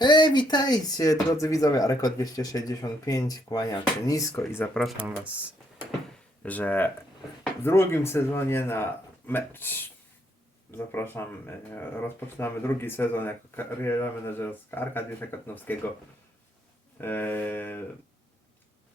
Ej, witajcie, drodzy widzowie, Areko 265, kłaniam się nisko i zapraszam was, że w drugim sezonie na mecz. Zapraszam, e, rozpoczynamy drugi sezon jako kariera menedżerska Arkadiusza Katnowskiego e,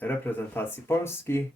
reprezentacji Polski.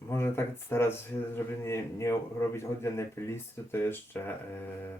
Może tak teraz, żeby nie, nie robić oddzielnej playlisty, to jeszcze e,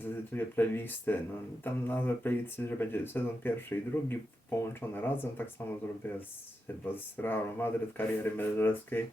zedytuję playlisty. No, tam nazwę playlisty, że będzie sezon pierwszy i drugi połączone razem. Tak samo zrobię z, chyba z Real Madryt, kariery menedżerskiej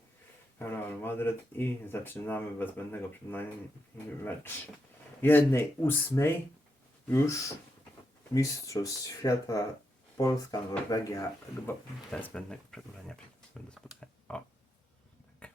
Real Madryt i zaczynamy bez zbędnego przedłużania mecz jednej ósmej już Mistrzostw Świata Polska, Norwegia bez zbędnego przedłużenia będę spotkania. O. Tak.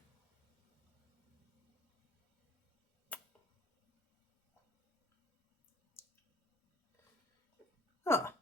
A,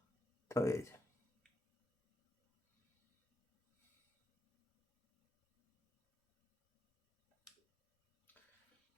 to jedzie.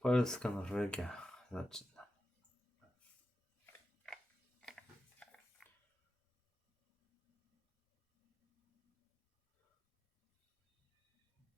Polska, Norwegia. Zaczyna.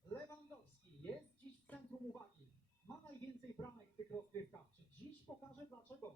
Lewandowski jest dziś w centrum uwagi. Ma najwięcej bramek w tych rozgrywkach. Czy dziś pokaże dlaczego?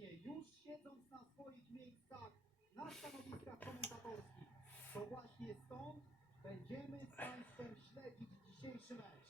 Serdecznie. Już siedząc na swoich miejscach, na stanowiskach komentatorskich. To właśnie stąd będziemy z Państwem śledzić dzisiejszy mecz.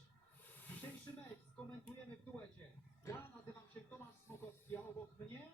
Dzisiejszy mecz skomentujemy w duecie. Ja nazywam się Tomasz Smokowski, a obok mnie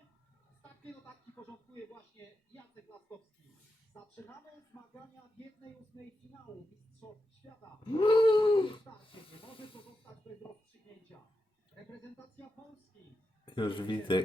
takie no taki porządkuje właśnie Jacek Laskowski. Zaczynamy zmagania w jednej ósmej finału Mistrzostw Świata. Starcie nie może pozostać bez rozstrzygnięcia. Reprezentacja Polski. Już widzę,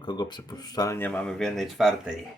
kogo przypuszczalnie mamy w jednej czwartej.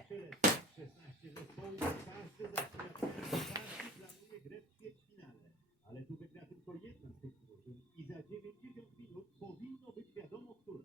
16 zespołów, każdy zaczyna każdy planuje grę w ćwierćfinale. Ale tu wygra tylko jedna z tych drużyn i za 90 minut powinno być wiadomo, która.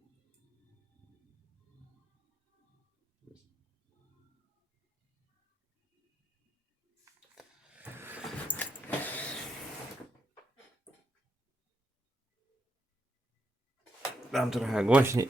Dam trochę głośniej.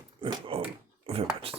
O, wybaczcie.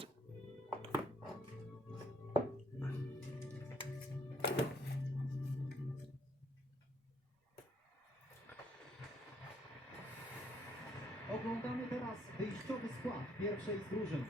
Oglądamy teraz wyjściowy skład pierwszej z drużyn.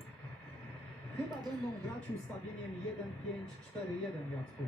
Chyba będą grać ustawieniem 1-5-4-1 Jacku.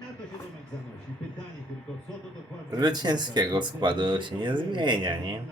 Na to się Tomek zanosi. Pytanie tylko, co to dokładnie... Zwycięskiego składu się nie zmienia, nie?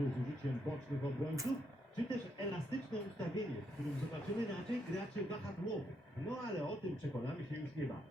Z użyciem bocznych obrońców, czy też elastyczne ustawienie, w którym zobaczymy raczej graczy wahadłowych. No ale o tym przekonamy się już niebawem.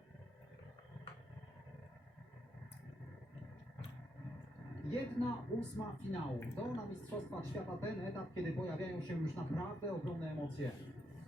Jedna ósma finału. To na Mistrzostwach Świata ten etap, kiedy pojawiają się już naprawdę ogromne emocje.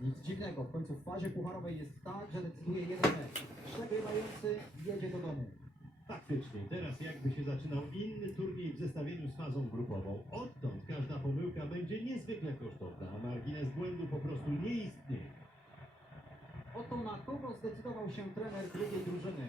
Nic dziwnego, w końcu w fazie pucharowej jest tak, że decyduje jeden mecz. Przegrywający jedzie do domu. Faktycznie, teraz jakby się zaczynał inny turniej w zestawieniu z fazą grupową. Odtąd każda pomyłka będzie niezwykle kosztowna, a margines błędu po prostu nie istnieje. Oto na kogo zdecydował się trener drugiej drużyny.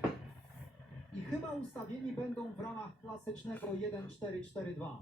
I chyba ustawieni będą w ramach klasycznego 1-4-4-2.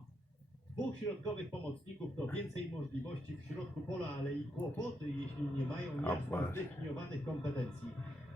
Dwóch środkowych pomocników to więcej możliwości w środku pola, ale i kłopoty, jeśli nie mają jasno zdefiniowanych kompetencji.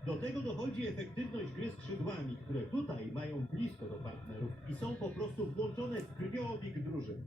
Do tego dochodzi efektywność gry skrzydłami, które tutaj mają blisko do partnerów i są po prostu włączone w krwioobik drużyn.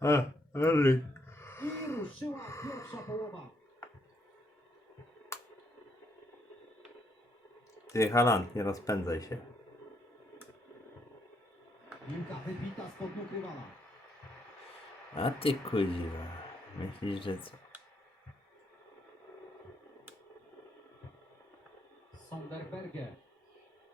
A, Eli. I ruszyła pierwsza połowa. Ty, Haland, nie rozpędzaj się. Piłka wybita spod rywala. A ty kuziwa. Myślisz, że co? Sonderberger.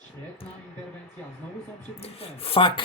Świetna interwencja. Znowu są przy piłce. Fuck!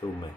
Tu my.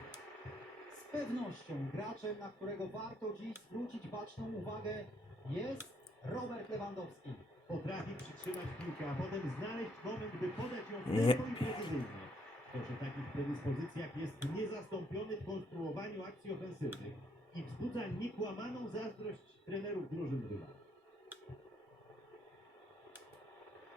Z pewnością graczem, na którego warto dziś zwrócić baczną uwagę jest Robert Lewandowski. Potrafi przytrzymać piłkę, a potem znaleźć moment, by podać ją Nie. i precyzyjnie. To, że takich predyspozycjach jest niezastąpiony w konstruowaniu akcji ofensywnych i wzbudza niekłamaną zazdrość trenerów drużyn rywali.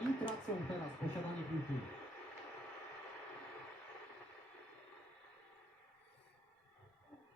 I tracą teraz posiadanie piłki.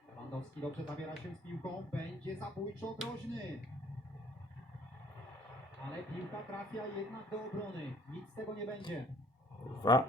Lewandowski dobrze zabiera się z piłką, będzie zabójczo groźny. Ale piłka trafia jednak do obrony. Nic z tego nie będzie. Kurwa.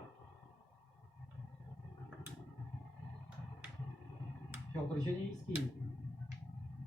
Piotr Zieliński.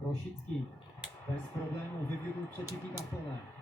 Grosicki. Bez problemu wywiódł przeciwnika w pole.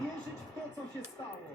Uwierzyć w to, co się stało.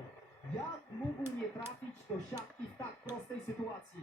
Jak mógł nie trafić do siatki w tak prostej sytuacji?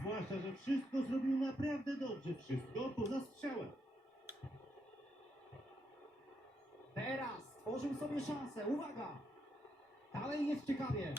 Zwłaszcza, że wszystko zrobił naprawdę dobrze. Wszystko poza strzałem. Teraz stworzył sobie szansę. Uwaga! Dalej jest ciekawie.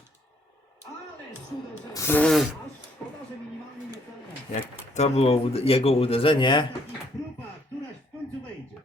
Ależ uderzenie. Aż szkoda, że minimalnie niecelne. Jak to było ud- jego uderzenie, Takich próba, któraś w końcu wejdzie.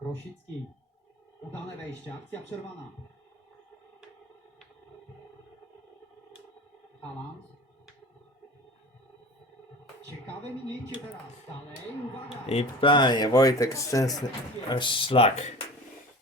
Grosicki. Udane wejście. Akcja przerwana. Haaland. Ciekawe minięcie teraz. Dalej, uwaga. i pytanie, Wojtek Szczęsny, szlak.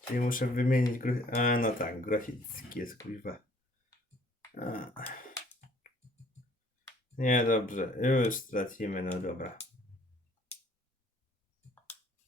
Czyli muszę wymienić gro... A, no tak, Grosicki jest kurwa. A. Nie, dobrze, już stracimy, no dobra.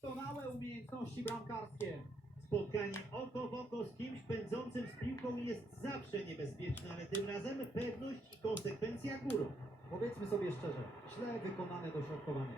Doskonałe umiejętności bramkarskie. Spotkanie oko w oko z kimś pędzącym z piłką jest zawsze niebezpieczne, ale tym razem pewność i konsekwencja górą. Powiedzmy sobie szczerze, źle wykonane dośrodkowanie.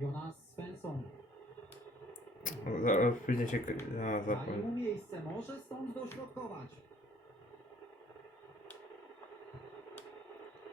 Jonas Svensson. Zaraz później się... Daje zapomnę. mu miejsce, może stąd dośrodkować.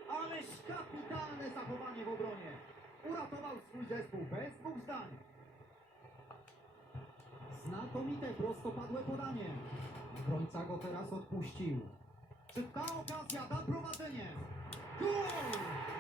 Ależ kapitalne zachowanie w obronie. Uratował swój zespół bez dwóch zdań. Znakomite prostopadłe podanie. Obrońca go teraz odpuścił. Szybka okazja na prowadzenie. Gol!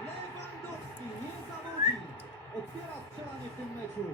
Lewandowski nie zawodzi. Otwiera strzelanie w tym meczu.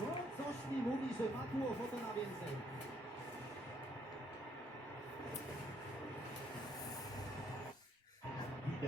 No, coś mi mówi, że ma tu ochotę na więcej.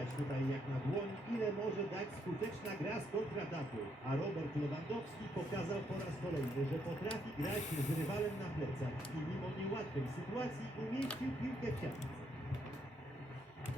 Widać tutaj jak na dłoń, ile może dać skuteczna gra z kontrataku. A Robert Lewandowski pokazał po raz kolejny, że potrafi grać z rywalem na plecach i mimo niełatwej sytuacji umieścił piłkę w siatce.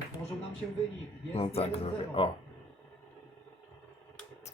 Otworzył nam się wynik. Jest No tak, 1-0. zrobię. O.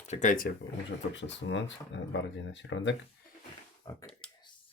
Czekajcie, bo muszę to przesunąć e, bardziej na środek. Okej. jest.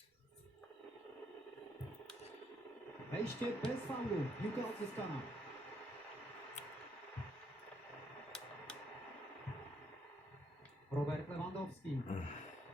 Wejście bez faulu. Piłka odzyskana.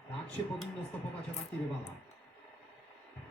Tak się powinno stopować ataki rywala.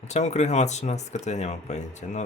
Czemu Krycha ma 13, to ja nie mam pojęcia. No...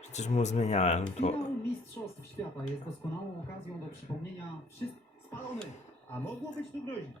Przecież mu zmieniałem to. Finał Mistrzostw Świata jest doskonałą okazją do przypomnienia wszystkich spalony. A mogło być tu groźnie.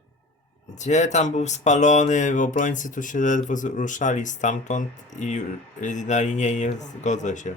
Gdzie tam był spalony, bo obrońcy tu się ledwo ruszali stamtąd i i na linię nie zgodzę się.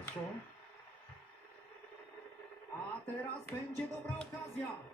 A teraz będzie dobra okazja.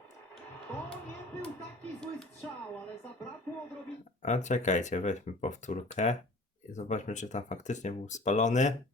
A czekajcie, weźmy powtórkę i zobaczmy, czy tam faktycznie był spalony.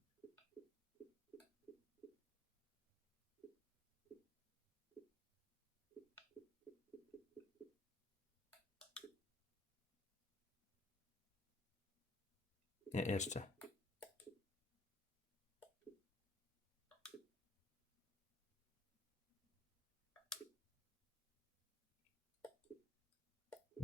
Nie, jeszcze.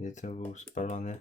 Gdzie to był spalony?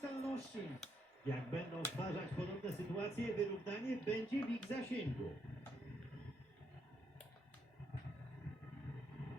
celności. Jak będą stwarzać podobne sytuacje, wyrównanie będzie w ich zasięgu.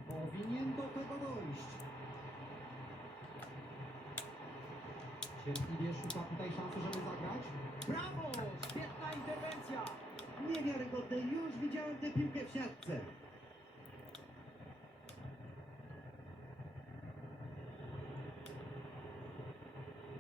Powinien do tego dojść. Cierpliwie szuka tutaj szansy, żeby zagrać. Brawo! Niewiarygodne, już widziałem tę piłkę w siatce.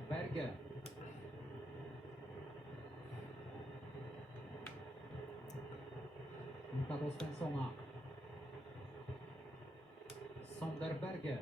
Berge. Piłka do Svensona. Sonderberge.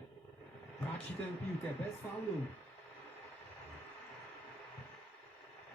Traci tę piłkę bez faulu.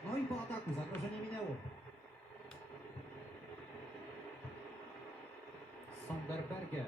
No i po ataku zagrożenie minęło. Sonderberge.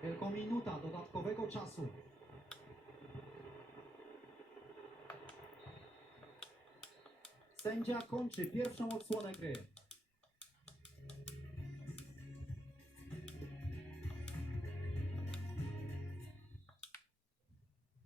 Tylko minuta dodatkowego czasu. Sędzia kończy pierwszą odsłonę gry.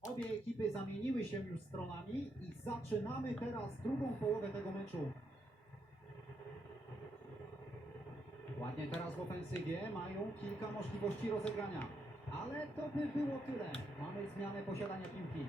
Obie ekipy zamieniły się już stronami i zaczynamy teraz drugą połowę tego meczu. Ładnie teraz w ofensywie mają kilka możliwości rozegrania. Ale to by było tyle. Mamy zmianę posiadania piłki.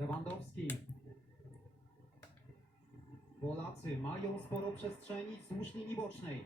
Lewandowski. Polacy mają sporo przestrzeni wzdłuż linii bocznej.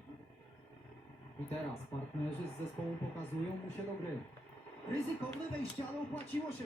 I teraz partnerzy z zespołu pokazują mu się do gry. Ryzykowne wejście, ale opłaciło się.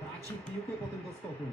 Traci piłkę doskoku.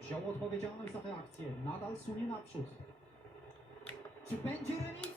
Wziął odpowiedzialność za tę akcję. Nadal sunie naprzód. Czy będzie remis?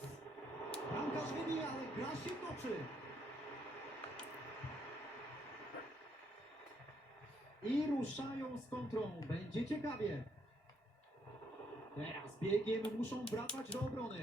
Bramkarz wybija, ale gra się toczy. I ruszają z kontrą. Będzie ciekawie. Teraz biegiem muszą wracać do obrony.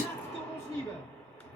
Jak to możliwe?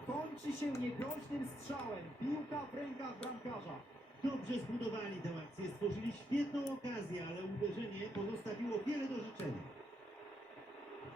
Kończy się niegroźnym strzałem. Piłka w rękach bramkarza. Dobrze zbudowali tę akcję, stworzyli świetną okazję, ale uderzenie pozostawiło wiele do życzenia.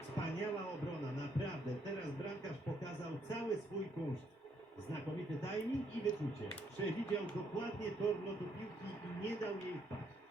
Wspaniała obrona, naprawdę. Teraz bramkarz pokazał cały swój kunszt. Znakomity timing i wyczucie. Przewidział dokładnie tor lotu piłki i nie dał jej wpaść.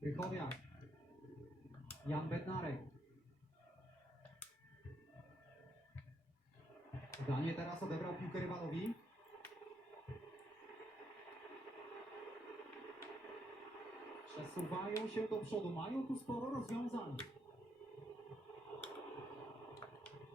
Krychowiak. Jan Bednarek. Danie teraz odebrał piłkę rywalowi. Przesuwają się do przodu. Mają tu sporo rozwiązań.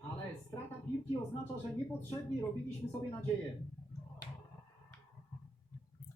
Ale strata piłki oznacza, że niepotrzebnie robiliśmy sobie nadzieję.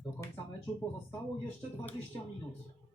Do końca meczu pozostało jeszcze 20 minut.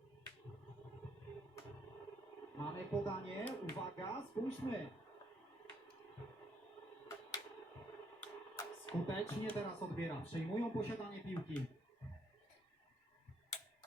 Mamy podanie, uwaga, spójrzmy. Skutecznie teraz odbiera, przejmują posiadanie piłki.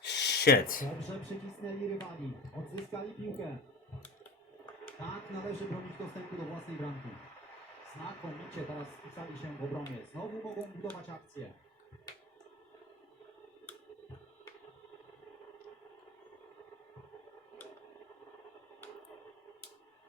Shit. Dobrze przycisnęli rywali, odzyskali piłkę. Tak należy bronić dostępu do własnej bramki. Znakomicie teraz spisali się w obronie. Znowu mogą budować akcję.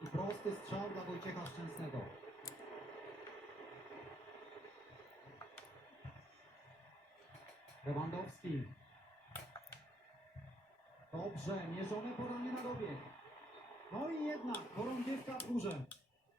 I prosty strzał dla Wojciecha Szczęsnego. Lewandowski. Dobrze, mierzone podanie na dobieg. No i jednak, chorągiewka w górze.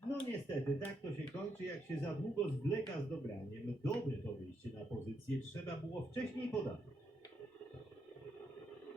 No niestety, tak to się kończy, jak się za długo zwleka z dobraniem. Dobre to wyjście na pozycję, trzeba było wcześniej podać.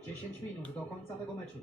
10 minut do końca tego meczu.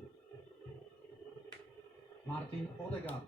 Martin Odegaard.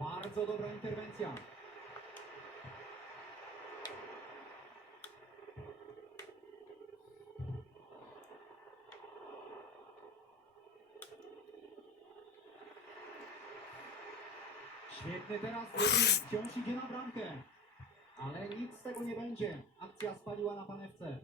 Bardzo dobra interwencja. Świetny teraz wciąż idzie na bramkę. Ale nic z tego nie będzie. Akcja spaliła na panewce.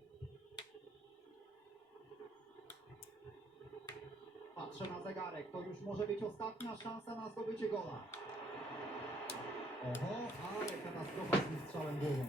Patrzę na zegarek. To już może być ostatnia szansa na zdobycie gola. Oho, ale katastrofa z tym strzałem głową.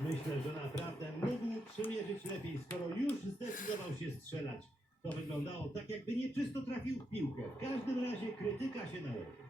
Myślę, że naprawdę mógł przymierzyć lepiej, skoro już zdecydował się strzelać. To wyglądało tak, jakby nieczysto trafił w piłkę. W każdym razie krytyka się należy.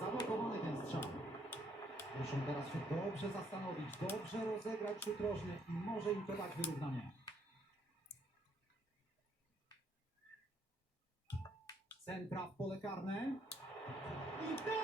Zablokowany ten strzał. Muszą teraz się dobrze zastanowić, dobrze rozegrać rzut rożny i może im to dać wyrównanie. Centra w pole karne. I tak!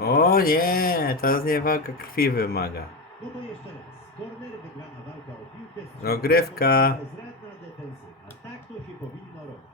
O nie, to nie walka krwi wymaga. No to jeszcze raz. Korner wygrana walka o piłkę. Rozgrywka. No, Zradna defensywa. Tak to się powinno robić.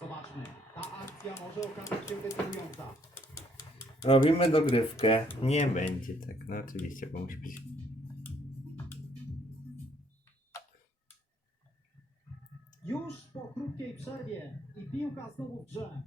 Zobaczmy. Ta akcja może okazać się decydująca. Robimy dogrywkę. Nie będzie tak, no oczywiście, bo musi być. Już po krótkiej przerwie i piłka znowu w grze.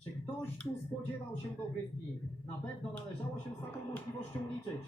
Czy ktoś tu spodziewał się dogrywki? Na pewno należało się z taką możliwością liczyć.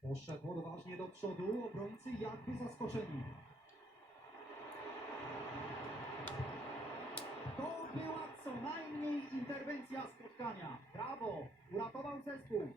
Poszedł odważnie do przodu, obrońcy jakby zaskoczeni. To była co najmniej interwencja spotkania. Brawo! Uratował zespół.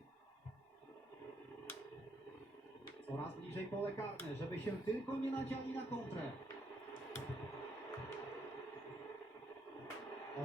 Coraz bliżej pole karne, żeby się tylko nie nadziali na kontrę.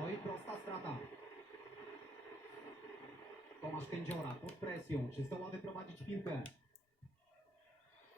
Oj, prosta strata. Tomasz Kędziora pod presją. Czy zdoła wyprowadzić piłkę?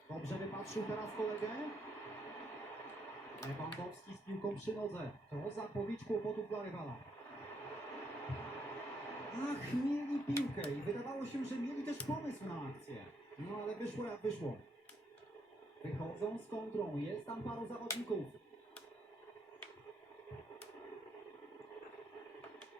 Dobrze wypatrzył teraz kolegę. Lewandowski z piłką przy nodze. To zapowiedź kłopotów dla rywala. Ach, mieli piłkę i wydawało się, że mieli też pomysł na akcję. No ale wyszło jak wyszło. Wychodzą z kontrą, jest tam paru zawodników.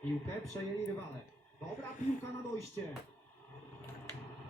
Piłkę przejęli rywale. Dobra piłka na dojście.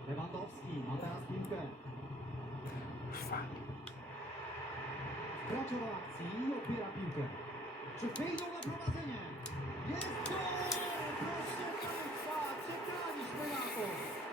Lewandowski ma teraz piłkę. Wkracza do akcji i odbiera piłkę. Czy wyjdą na prowadzenie? Jest! Proszę Państwa, czekaliśmy na to!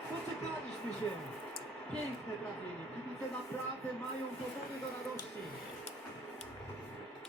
Poczekaliśmy się! Piękne trafienie. Kibice naprawdę mają powody do radości.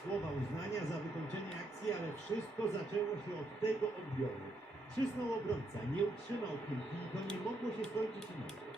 Słowa uznania za wykończenie akcji, ale wszystko zaczęło się od tego odbioru. Przysnął obrońca, nie utrzymał piłki i to nie mogło się skończyć inaczej.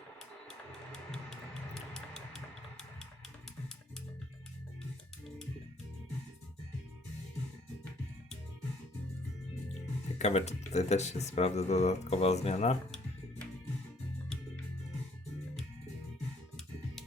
Ciekawe, czy tutaj też się sprawdza dodatkowa zmiana.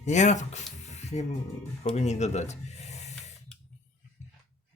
Ja nie powinni dodać.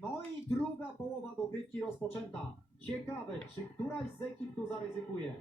No i druga połowa dogrywki rozpoczęta. Ciekawe, czy któraś z ekip tu zaryzykuje.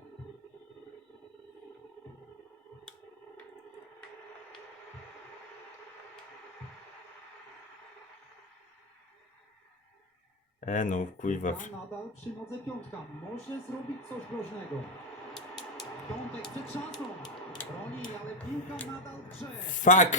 E no, kuźwa. A nadal przy nodze piątka. Może zrobić coś groźnego. Piątek przed szansą. Broni, ale piłka nadal w grze. Fuck.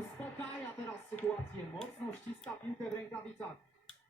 Uspokaja teraz sytuację. Mocno ściska piłkę w rękawicach.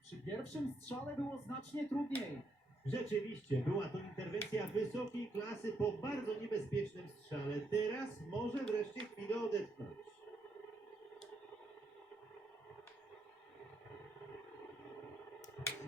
Przy pierwszym strzale było znacznie trudniej. Rzeczywiście, była to interwencja wysokiej klasy po bardzo niebezpiecznym strzale. Teraz może wreszcie chwilę odetchnąć.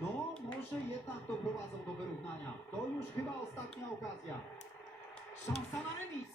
No, może jednak doprowadzą do wyrównania. To już chyba ostatnia okazja. Remis.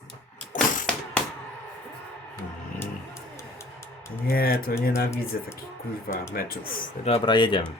Nie, to nienawidzę takich kuźwa meczów. Dobra, jedziemy.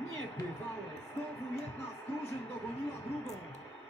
Niebywałe. Znowu jedna z drużyn dogoniła drugą.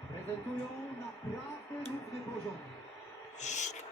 Prezentują naprawdę równy poziom.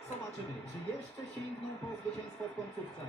Zobaczymy, czy jeszcze sięgną po zwycięstwo w końcówce.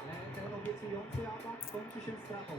Ale ten obiecujący atak kończy się stratą.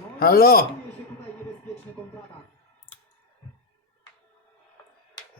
No i Halo! szykuje się tutaj niebezpieczny kontratak.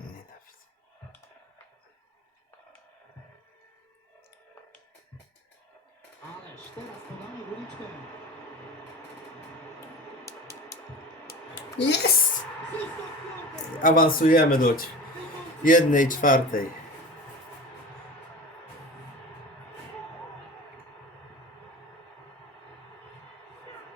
Nienawidzę. Ależ teraz Piątek Awansujemy do jednej czwartej.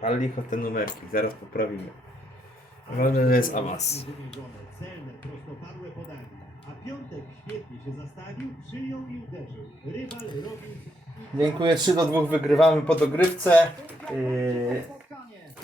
Pal licho te numerki, zaraz poprawimy. Ważne, że jest awans. Celne, prostopadłe podanie. A Piątek świetnie się zastawił, przyjął i uderzył. Rywal robił... Dziękuję, 3 do 2 wygrywamy po dogrywce. Yy,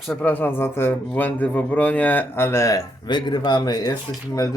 przepraszam za te błędy w obronie, ale wygrywamy. Jesteśmy,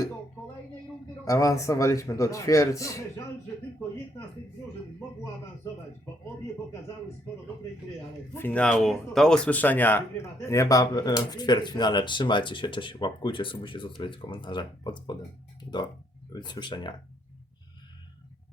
awansowaliśmy do ćwierć. Trochę żal, że tylko jedna z tych drużyn mogła awansować, bo obie pokazały sporo dobrej gry, ale... Finału. Do usłyszenia niebawem w ćwierćfinale. Trzymajcie się, cześć, łapkujcie, subujcie, zostawiajcie komentarze pod spodem. Do usłyszenia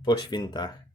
po świętach.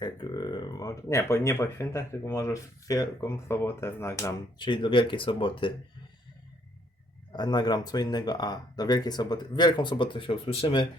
Jak, yy, może, nie, po, nie po świętach, tylko może w Wielką Sobotę nagram, czyli do Wielkiej Soboty. A nagram co innego, a do Wielkiej Soboty, w Wielką Sobotę się usłyszymy.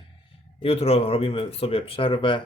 Jutro robimy sobie przerwę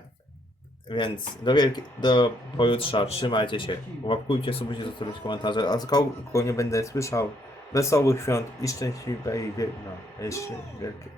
Więc do, wielki, do pojutrza, trzymajcie się, łapkujcie, subujcie, zostawiajcie komentarze, a z kogo nie będę słyszał, wesołych świąt i szczęśliwej, no, jeszcze, wielkie,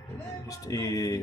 i,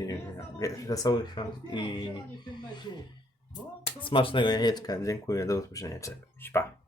wie- wesołych świąt i smacznego jajeczka, dziękuję, do usłyszenia, cześć, pa.